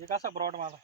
एक असा ब्रॉड माझा.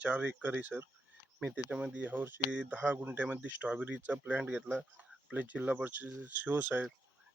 चार एकर आहे सर मी त्याच्यामध्ये ह्यावर्षी दहा गुंठ्यामध्ये स्ट्रॉबेरीचा प्लॅन्ट घेतला. आपले जिल्हा परिषद शिव साहेब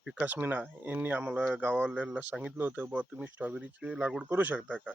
विकास मीना यांनी आम्हाला गावाल्याला सांगितलं होतं बुवा तुम्ही स्ट्रॉबेरीची लागवड करू शकता का?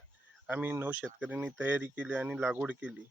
आम्ही नऊ शेतकऱ्यांनी तयारी केली आणि लागवड केली.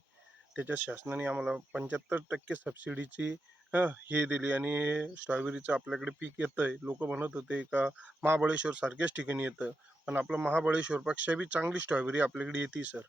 त्याच्यात शासनाने आम्हाला पंच्याहत्तर टक्के सबसिडीची हे दिली आणि स्ट्रॉबेरीचं आपल्याकडे पीक येतं आहे लोक म्हणत होते का महाबळेश्वर सारख्याच ठिकाणी येतं. पण आपलं महाबळेश्वरपेक्षा बी चांगली स्ट्रॉबेरी आपल्याकडे येते सर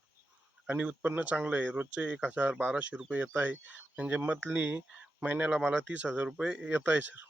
आणि उत्पन्न चांगलं आहे. रोजचे एक हजार बाराशे रुपये येत आहे. म्हणजे मंथली महिन्याला मला तीस हजार रुपये येत आहे सर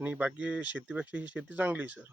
आणि बाकी शेतीपेक्षा ही शेती चांगली आहे सर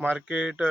मार्केट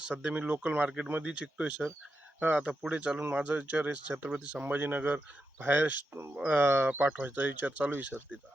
सध्या मी लोकल मार्केटमध्ये शिकतो आहे सर आता पुढे चालून माझा विचार आहे छत्रपती संभाजीनगर बाहेर पाठवायचा विचार चालू आहे सर तिथं.